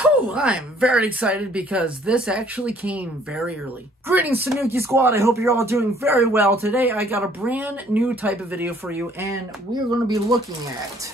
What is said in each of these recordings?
Whew, I am very excited because this actually came very early. Greetings, Tanuki Squad. I hope you're all doing very well. Today, I got a brand new type of video for you, and we're going to be looking at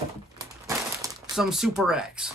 some Super X.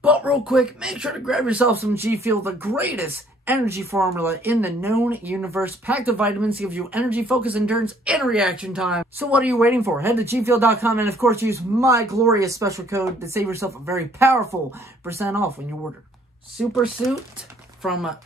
But real quick, make sure to grab yourself some G Fuel, the greatest energy formula in the known universe, packed with vitamins to give you energy, focus, endurance, and reaction time. So what are you waiting for? Head to gfuel.com and of course use my glorious special code to save yourself a very powerful percent off when you order. Super Suit from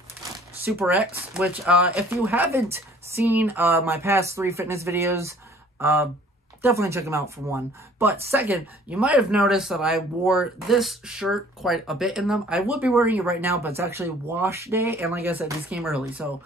Super X, which uh, if you haven't seen uh, my past three fitness videos, uh, definitely check them out for one. But second, you might have noticed that I wore this shirt quite a bit in them. I would be wearing it right now, but it's actually wash day. And like I said, this came early. So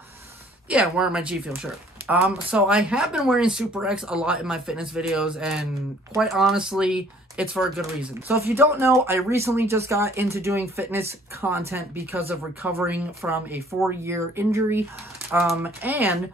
yeah, I'm wearing my G Fuel shirt. Um, so I have been wearing Super X a lot in my fitness videos. And quite honestly, it's for a good reason. So if you don't know, I recently just got into doing fitness content because of recovering from a four-year injury. Um, and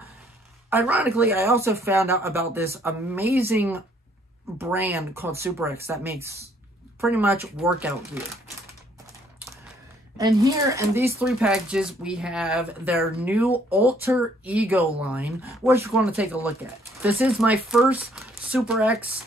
Ironically, I also found out about this amazing brand called SuperX that makes pretty much workout gear. And here in these three packages, we have their new Alter Ego line, which we're going to take a look at. This is my first Super X,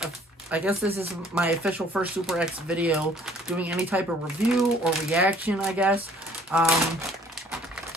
I guess this is my official first Super X video doing any type of review or reaction, I guess. Um,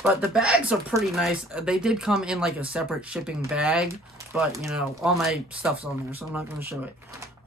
but the bags are pretty nice. They did come in like a separate shipping bag. But, you know, all my stuff's on there, so I'm not going to show it.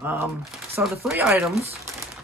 Um, so the three items,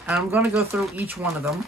and I'm going to go through each one of them.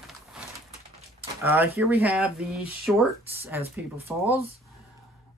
Uh, here we have the shorts as paper falls.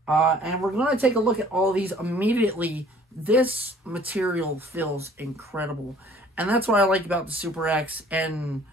Uh, and we're going to take a look at all these immediately. This material feels incredible. And that's what I like about the Super X. And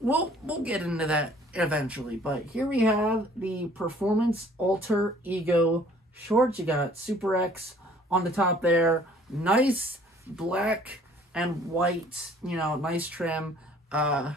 we'll, we'll get into that eventually. But here we have the Performance Alter Ego shorts. You got Super X on the top there. Nice black and white, you know, nice trim. Uh,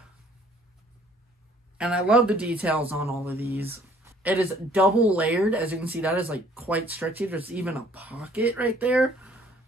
and I love the details on all of these. It is double layered. As you can see, that is like quite stretchy. There's even a pocket right there.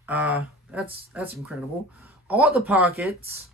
Uh, that's, that's incredible. All the pockets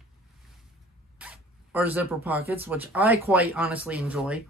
are zipper pockets, which I quite honestly enjoy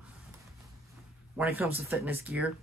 when it comes to fitness gear.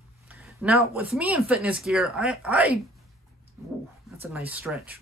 Now, with me in fitness gear, I, I, ooh, that's a nice stretch.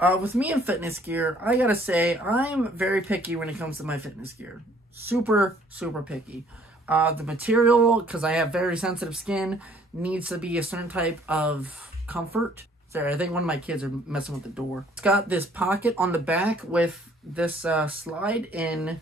Uh, with me in fitness gear, I gotta say, I'm very picky when it comes to my fitness gear. Super, super picky. Uh, the material, because I have very sensitive skin, needs to be a certain type of comfort. Sorry, I think one of my kids are messing with the door. It's got this pocket on the back with this uh, slide in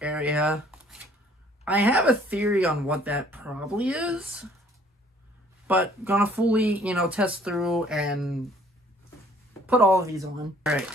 area. I have a theory on what that probably is, but gonna fully, you know, test through and put all of these on. All right.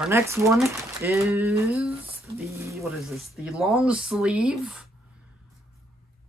Our next one is the, what is this? The long sleeve.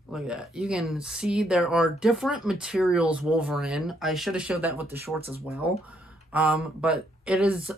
Look at that. You can see there are different materials woven in. I should have showed that with the shorts as well. Um, but it is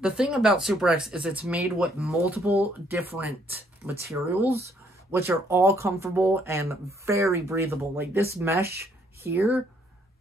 the thing about Super X is it's made with multiple different materials, which are all comfortable and very breathable. Like this mesh here,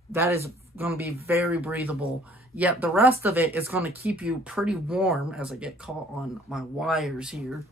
that is going to be very breathable. Yet the rest of it is going to keep you pretty warm as I get caught on my wires here.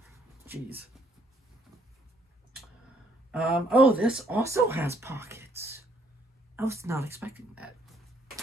Jeez. Um, oh, this also has pockets. I was not expecting that.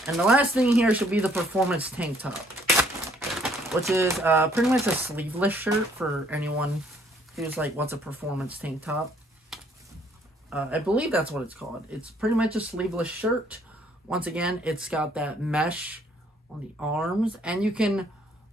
And the last thing here should be the performance tank top which is uh, pretty much a sleeveless shirt for anyone who's like, what's a performance tank top? Uh, I believe that's what it's called. It's pretty much a sleeveless shirt. Once again, it's got that mesh on the arms. And you can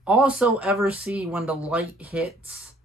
also ever see when the light hits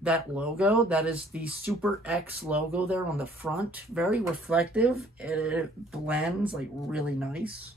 that logo. That is the Super X logo there on the front. Very reflective. It blends like really nice.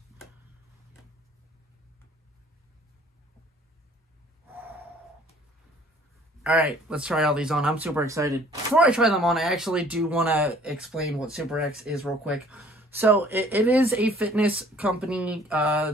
All right, let's try all these on. I'm super excited. Before I try them on, I actually do want to explain what Super X is real quick. So it, it is a fitness company. Uh,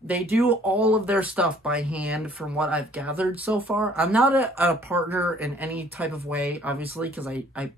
they do all of their stuff by hand from what I've gathered so far. I'm not a, a partner in any type of way, obviously, because I, I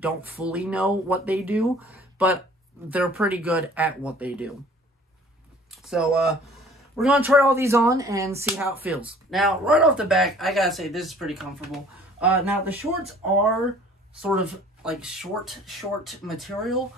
don't fully know what they do. But they're pretty good at what they do. So, uh, we're going to try all these on and see how it feels. Now, right off the back, I got to say, this is pretty comfortable. Uh, now, the shorts are sort of like short, short material.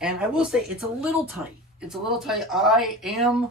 And I will say, it's a little tight. It's a little tight. I am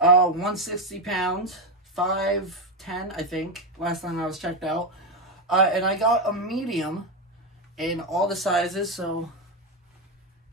uh, 160 pounds, 5'10", I think, last time I was checked out. Uh, and I got a medium in all the sizes, so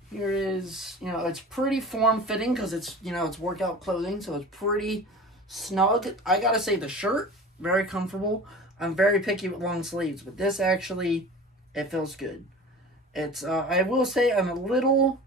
here is, you know, it's pretty form-fitting because it's, you know, it's workout clothing, so it's pretty snug. I gotta say, the shirt, very comfortable. I'm very picky with long sleeves, but this actually, it feels good. It's, uh, I will say I'm a little,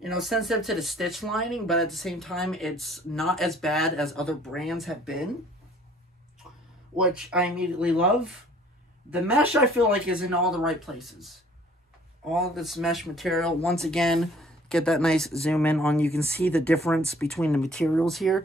you know, sensitive to the stitch lining, but at the same time, it's not as bad as other brands have been, which I immediately love. The mesh, I feel like, is in all the right places all this mesh material. Once again, get that nice zoom in on. You can see the difference between the materials here.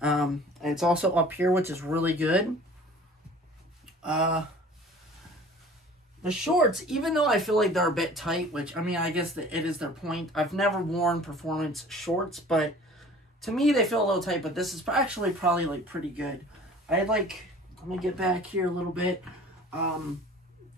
Um, it's also up here, which is really good. Uh, the shorts, even though I feel like they're a bit tight, which, I mean, I guess that it is their point. I've never worn performance shorts, but to me, they feel a little tight, but this is actually probably, like, pretty good. I like, let me get back here a little bit. Um,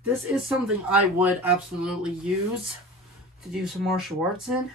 this is something I would absolutely use to do some martial arts in.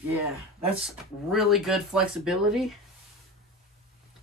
Yeah, that's really good flexibility.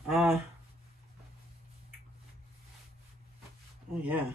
Uh, oh yeah.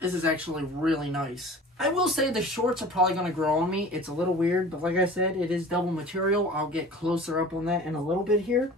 This is actually really nice. I will say the shorts are probably going to grow on me. It's a little weird, but like I said, it is double material. I'll get closer up on that in a little bit here.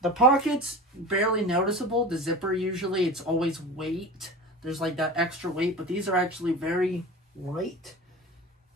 The pockets, barely noticeable. The zipper, usually, it's always weight. There's like that extra weight, but these are actually very light,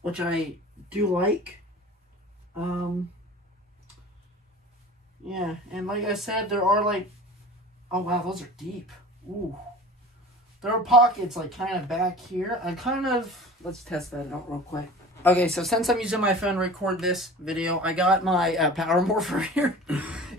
which I do like. Um, yeah, and like I said, there are like, oh wow, those are deep. Ooh. There are pockets like kind of back here. I kind of, let's test that out real quick. Okay, so since I'm using my phone to record this video, I got my uh, Power Morpher here.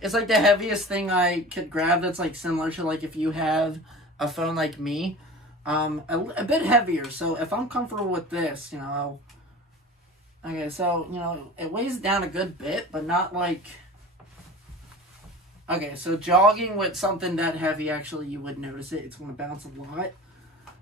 it's like the heaviest thing I could grab that's like similar to like if you have a phone like me. Um, a, a bit heavier, so if I'm comfortable with this, you know, I'll, okay, so, you know, it weighs down a good bit, but not like, okay, so jogging with something that heavy, actually, you would notice it. It's going to bounce a lot.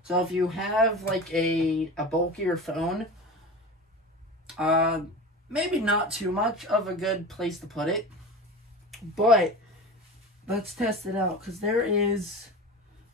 So if you have like a, a bulkier phone, uh, maybe not too much of a good place to put it. But let's test it out because there is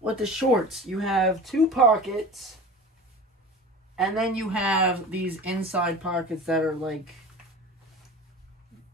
with the shorts you have two pockets and then you have these inside pockets that are like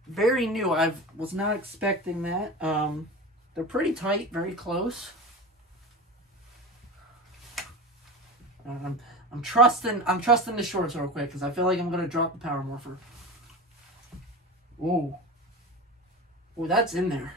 very new i was not expecting that um they're pretty tight very close um I'm trusting. I'm trusting the shorts real quick because I feel like I'm gonna drop the power morpher. Ooh. Ooh, that's in there.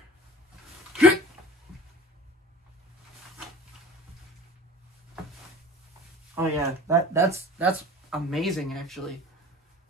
Oh yeah, that that's that's amazing actually.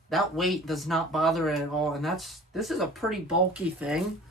That weight does not bother it at all, and that's this is a pretty bulky thing.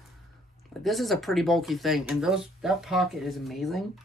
This is a pretty bulky thing, and those that pocket is amazing.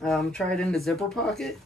Um, try it in the zipper pocket.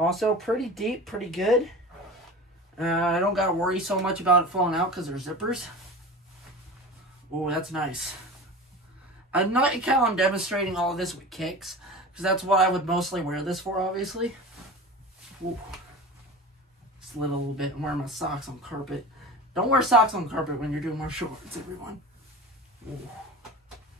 Also, pretty deep, pretty good. Uh, I don't got to worry so much about it falling out because they're zippers. Oh, that's nice. I'm not count on demonstrating all of this with kicks because that's what I would mostly wear this for, obviously. Ooh. Slid a little bit. I'm wearing my socks on carpet. Don't wear socks on carpet when you're doing martial shorts, everyone. Ooh.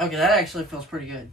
Okay, that actually feels pretty good.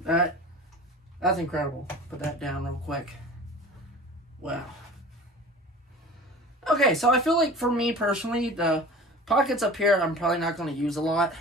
That that's incredible. Put that down real quick. Wow. Okay, so I feel like for me personally, the pockets up here I'm probably not going to use a lot.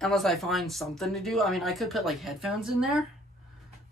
Unless I find something to do. I mean, I could put like headphones in there.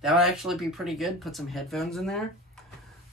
That would actually be pretty good. Put some headphones in there.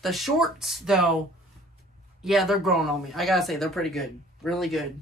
The shorts, though, yeah, they're growing on me. I gotta say, they're pretty good. Really good.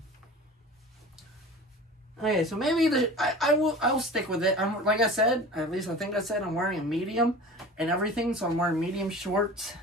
Okay, so maybe the I, I will I will stick with it. I'm like I said, at least I think I said I'm wearing a medium and everything, so I'm wearing medium shorts.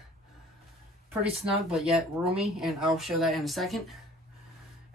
Pretty snug, but yet roomy, and I'll show that in a second.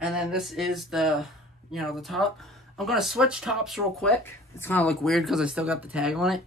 And then this is the, you know, the top. I'm gonna switch tops real quick. It's gonna look weird because I still got the tag on it.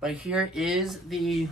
But here is the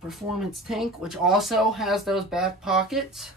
performance tank, which also has those back pockets.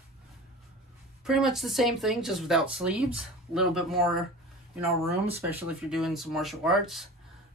pretty much the same thing, just without sleeves. Little bit more, you know, room, especially if you're doing some martial arts.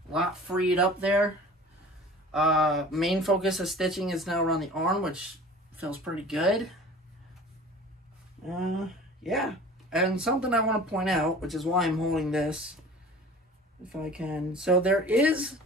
A lot freed up there. Uh, main focus of stitching is now around the arm, which feels pretty good. Uh, yeah. And something I want to point out, which is why I'm holding this, if I can. So there is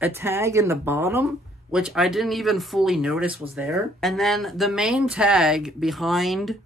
a tag in the bottom, which I didn't even fully notice was there. And then the main tag behind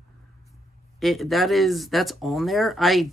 it, that is, that's on there. I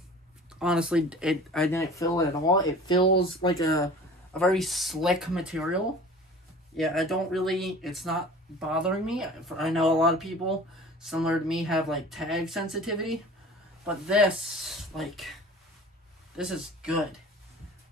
honestly, it, I didn't feel it at all. It feels like a, a very slick material. Yeah, I don't really, it's not bothering me. I know a lot of people similar to me have like tag sensitivity, but this, like, this is good.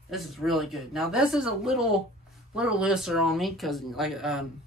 This is really good. Now this is a little, little looser on me because like, um,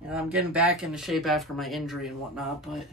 you know, I'm getting back into shape after my injury and whatnot, but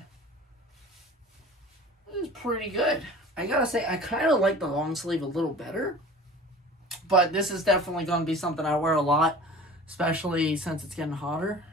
is pretty good. I gotta say, I kind of like the long sleeve a little better, but this is definitely gonna be something I wear a lot, especially since it's getting hotter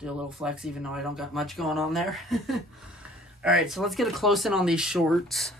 do a little flex even though I don't got much going on there. All right, so let's get a close in on these shorts.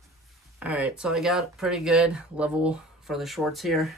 All right, so I got pretty good level for the shorts here.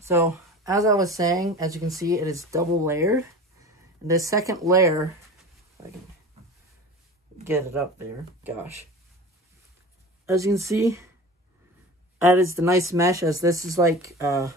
So as I was saying, as you can see, it is double layered. And this second layer, I can get it up there, gosh. As you can see, that is the nice mesh as this is like uh,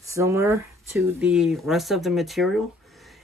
similar to the rest of the material.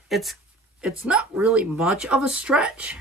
It's it's not really much of a stretch.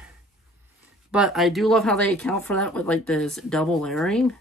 But I do love how they account for that with like this double layering.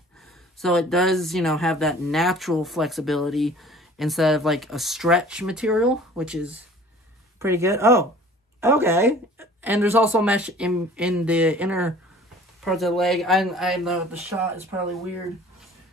So it does, you know, have that natural flexibility instead of like a stretch material, which is pretty good. Oh, okay. And there's also mesh in in the inner parts of the leg. I, I know the shot is probably weird.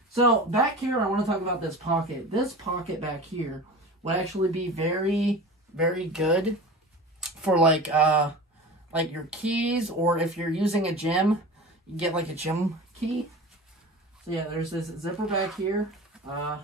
So back here, I want to talk about this pocket. This pocket back here would actually be very, very good for like uh like your keys or if you're using a gym, you get like a gym key. So yeah, there's this zipper back here. Uh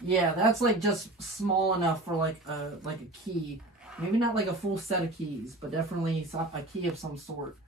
yeah, that's like just small enough for like a like a key. Maybe not like a full set of keys, but definitely a key of some sort.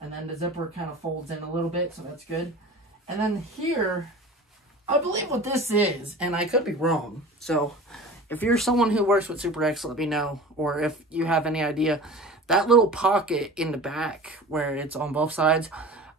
And then the zipper kind of folds in a little bit, so that's good. And then here, I believe what this is, and I could be wrong. So if you're someone who works with Super X, let me know. Or if you have any idea, that little pocket in the back where it's on both sides,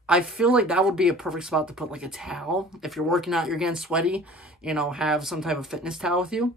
I feel like that would be a perfect spot to put like a towel. If you're working out, you're getting sweaty, you know, have some type of fitness towel with you.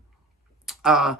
Uh,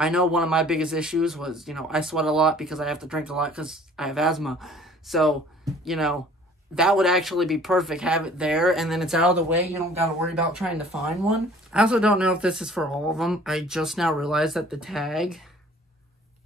I know one of my biggest issues was, you know, I sweat a lot because I have to drink a lot because I have asthma. So, you know, that would actually be perfect. Have it there, and then it's out of the way. You don't got to worry about trying to find one. I also don't know if this is for all of them. I just now realized that the tag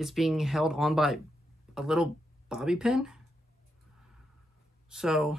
is being held on by a little bobby pin. So,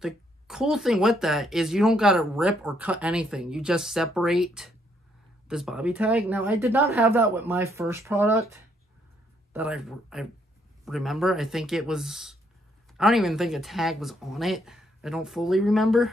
the cool thing with that is you don't got to rip or cut anything. You just separate this bobby tag. Now, I did not have that with my first product that I, I remember. I think it was I don't even think a tag was on it. I don't fully remember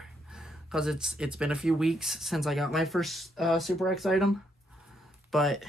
because it's it's been a few weeks since I got my first uh, Super X item. But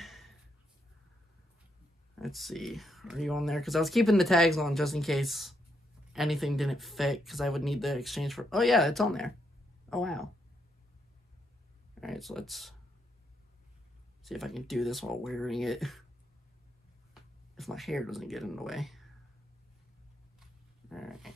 let's see, are you on there? Because I was keeping the tags on just in case anything didn't fit because I would need the exchange for. Oh yeah, it's on there. Oh wow. All right, so let's see if I can do this while wearing it. If my hair doesn't get in the way. Alright.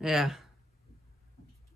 Yeah.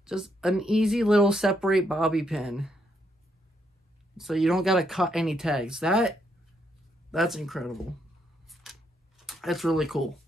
Just an easy little separate bobby pin. So you don't gotta cut any tags. That that's incredible. That's really cool.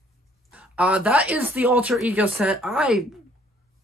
Uh that is the alter ego set. I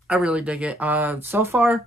I really dig it. Uh so far,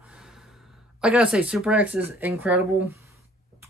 I gotta say Super X is incredible.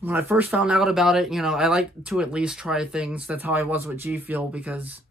When I first found out about it, you know, I like to at least try things. That's how I was with G Fuel because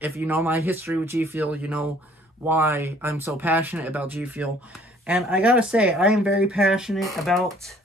if you know my history with G Fuel, you know why I'm so passionate about G Fuel. And I gotta say, I am very passionate about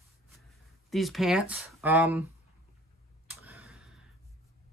these pants. Um,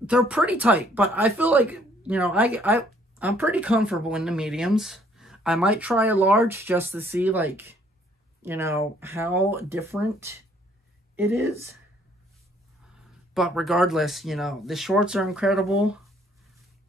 they're pretty tight, but I feel like, you know, I, I, I'm pretty comfortable in the mediums. I might try a large just to see, like, you know, how different it is. But regardless, you know, the shorts are incredible.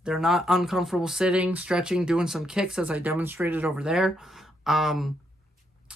They're not uncomfortable sitting, stretching, doing some kicks as I demonstrated over there. Um,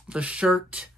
the shirt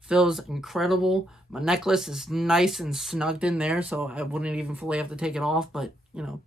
feels incredible. My necklace is nice and snugged in there, so I wouldn't even fully have to take it off, but, you know,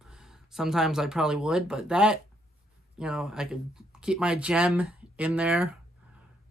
sometimes I probably would. But that, you know, I could keep my gem in there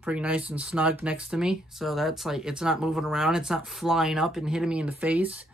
pretty nice and snug next to me. So that's like, it's not moving around. It's not flying up and hitting me in the face.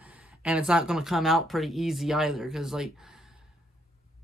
And it's not going to come out pretty easy either. Because like,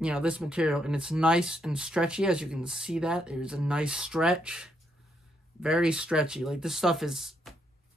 you know, this material, and it's nice and stretchy. As you can see that, there's a nice stretch. Very stretchy. Like this stuff is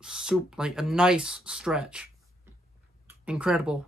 soup, like a nice stretch. Incredible.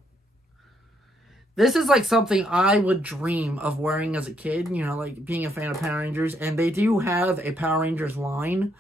This is like something I would dream of wearing as a kid, you know, like being a fan of Power Rangers. And they do have a Power Rangers line,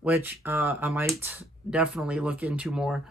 which uh, I might definitely look into more.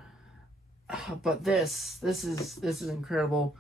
But this, this is, this is incredible.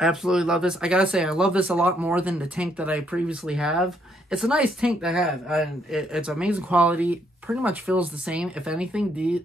I absolutely love this. I gotta say, I love this a lot more than the tank that I previously have. It's a nice tank to have, and it, it's amazing quality. Pretty much feels the same. If anything, the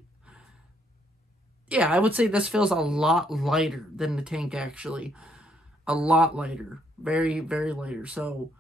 yeah, I would say this feels a lot lighter than the tank actually. A lot lighter. Very, very lighter. So,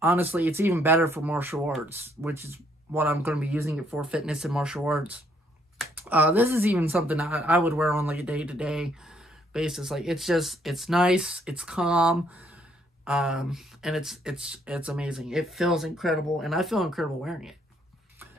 honestly, it's even better for martial arts, which is what I'm going to be using it for, fitness and martial arts. Uh, this is even something I, I would wear on like a day-to-day -day basis. Like, it's just, it's nice, it's calm, um, and it's, it's, it's amazing. It feels incredible, and I feel incredible wearing it.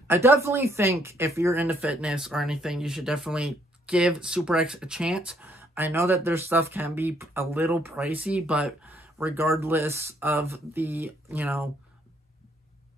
I definitely think if you're into fitness or anything, you should definitely give Super X a chance. I know that their stuff can be a little pricey, but regardless of the, you know,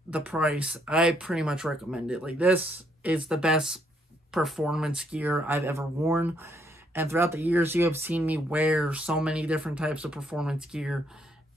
the price, I pretty much recommend it. Like, this is the best performance gear I've ever worn. And throughout the years, you have seen me wear so many different types of performance gear.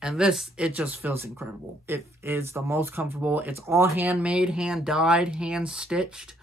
And this, it just feels incredible. It is the most comfortable. It's all handmade, hand dyed, hand stitched.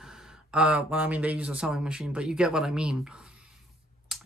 Uh, well, I mean, they use a sewing machine, but you get what I mean.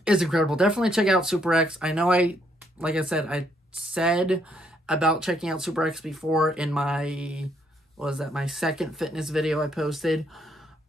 Is incredible. Definitely check out Super X. I know I, like I said, I said about checking out Super X before in my, was that, my second fitness video I posted.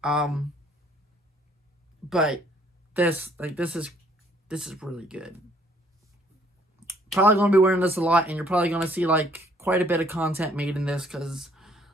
Um, but this, like, this is, this is really good. Probably going to be wearing this a lot, and you're probably going to see, like, quite a bit of content made in this, because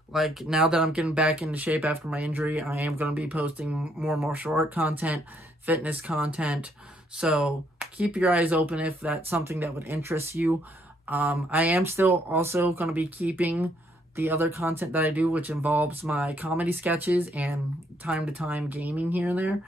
like now that I'm getting back into shape after my injury, I am going to be posting more martial art content, fitness content. So keep your eyes open if that's something that would interest you. Um, I am still also going to be keeping the other content that I do, which involves my comedy sketches and time to time gaming here and there.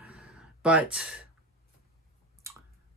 But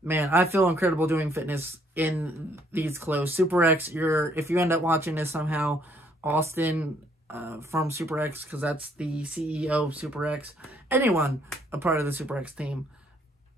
man, I feel incredible doing fitness in these clothes. Super X, you're if you end up watching this somehow, Austin uh, from Super X because that's the CEO of Super X. Anyone a part of the Super X team.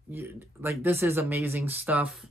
You, like, this is amazing stuff.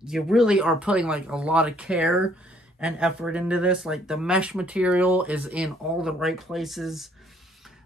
You really are putting, like, a lot of care and effort into this. Like, the mesh material is in all the right places.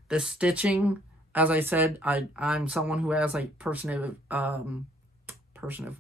The stitching, as I said, I, I'm someone who has, like, person um, person of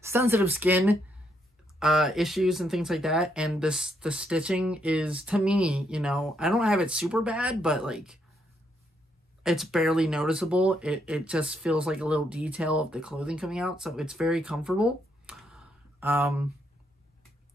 sensitive skin uh, issues and things like that. And this the stitching is to me, you know, I don't have it super bad, but like it's barely noticeable. It it just feels like a little detail of the clothing coming out, so it's very comfortable. Um,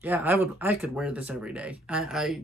yeah, I would I could wear this every day. I I,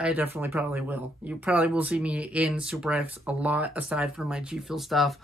I definitely probably will. You probably will see me in Super X a lot aside from my G Fuel stuff.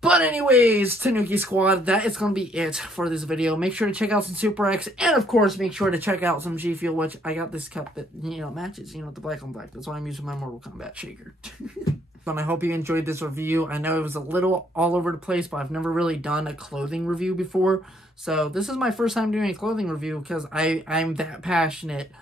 But anyways, Tanuki Squad, that is going to be it for this video. Make sure to check out some Super X, and of course, make sure to check out some G Fuel, which I got this cup that, you know, matches, you know, the black on black. That's why I'm using my Mortal Kombat shaker. but I hope you enjoyed this review. I know it was a little all over the place, but I've never really done a clothing review before. So this is my first time doing a clothing review because I'm that passionate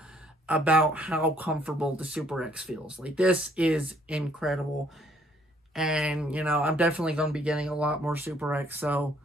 about how comfortable the Super X feels. Like, this is incredible. And, you know, I'm definitely going to be getting a lot more Super X. So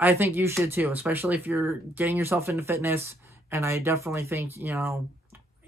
I think you should too, especially if you're getting yourself into fitness. And I definitely think, you know,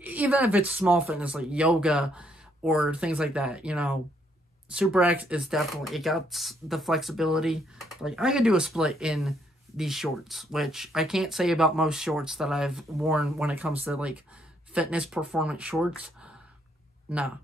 even if it's small fitness like yoga or things like that, you know, Super X is definitely, it got the flexibility. Like, I could do a split in these shorts, which I can't say about most shorts that I've worn when it comes to, like, fitness performance shorts. Nah,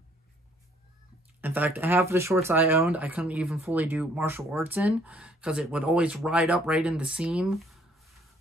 In fact, half the shorts I owned, I couldn't even fully do martial arts in because it would always ride up right in the seam.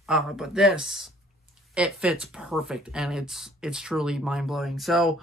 Uh, but this, it fits perfect and it's it's truly mind blowing. So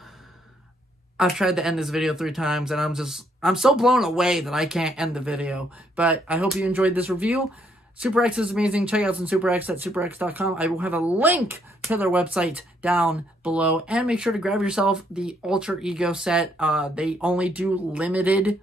I've tried to end this video three times and I'm just I'm so blown away that I can't end the video. But I hope you enjoyed this review. Super X is amazing. Check out some Super X at superx.com. I will have a link to their website down below. And make sure to grab yourself the Alter Ego set. Uh, they only do limited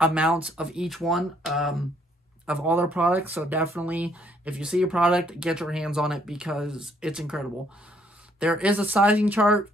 amounts of each one um, of all their products. So definitely, if you see a product, get your hands on it because it's incredible. There is a sizing chart.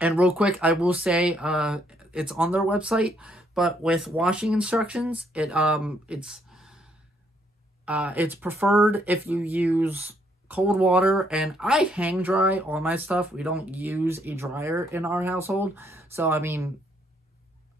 And real quick, I will say uh, it's on their website. But with washing instructions, it um it's uh, it's preferred if you use cold water, and I hang dry all my stuff. We don't use a dryer in our household. So, I mean,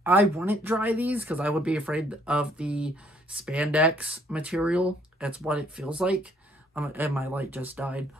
I wouldn't dry these because I would be afraid of the spandex material. That's what it feels like. Um, and my light just died.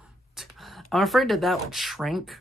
I'm afraid that that would shrink.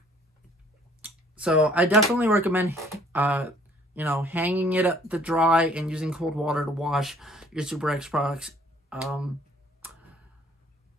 So I definitely recommend, uh, you know, hanging it up to dry and using cold water to wash your Super X products um,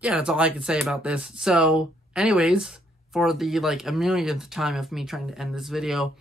yeah, that's all I can say about this. So, anyways, for the like a millionth time of me trying to end this video,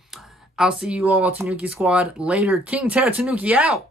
I'll see you all, Tanuki Squad, later. King TeraTanuki out!